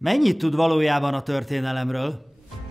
Mennyit tud valójában a történelemről?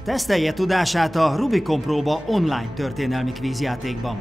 Tesztelje tudását a Rubikon próba online történelmi kvízjátékban.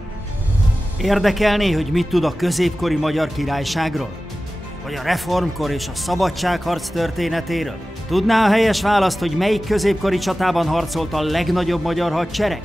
Érdekelné, hogy mit tud a középkori magyar királyságról? Vagy a reformkor és a szabadságharc történetéről? Tudná a helyes választ, hogy melyik középkori csatában harcolt a legnagyobb magyar hadsereg?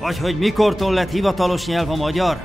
Vagy hogy mikortól lett hivatalos nyelv a magyar?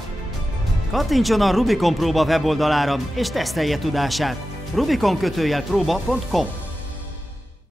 Kattintson a Rubikon próba weboldalára és tesztelje tudását. rubiconkötőjelpróba.com